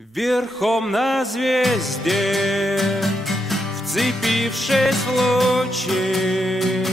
Верхом на звезде, вцепившись в лучи,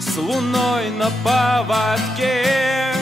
С луной на поводке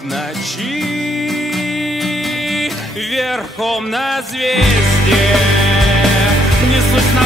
в ночи. Верхом на звезде, несусь навстречу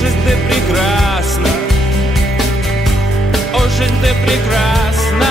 жизнь ты прекрасна, о, жизнь ты прекрасна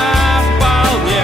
вполне,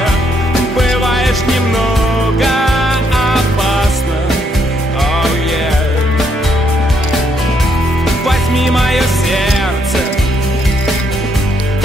бываешь немного опасно, oh, yeah. Возьми мое сердце,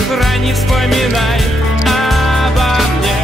храни, вспоминай обо мне,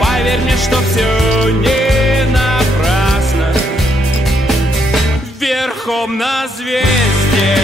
поверь мне, что все верхом на звезде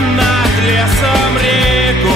Над лесом реку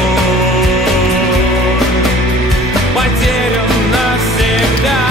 Потерян навсегда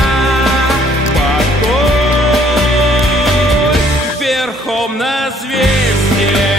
покой. Верхом на звезде.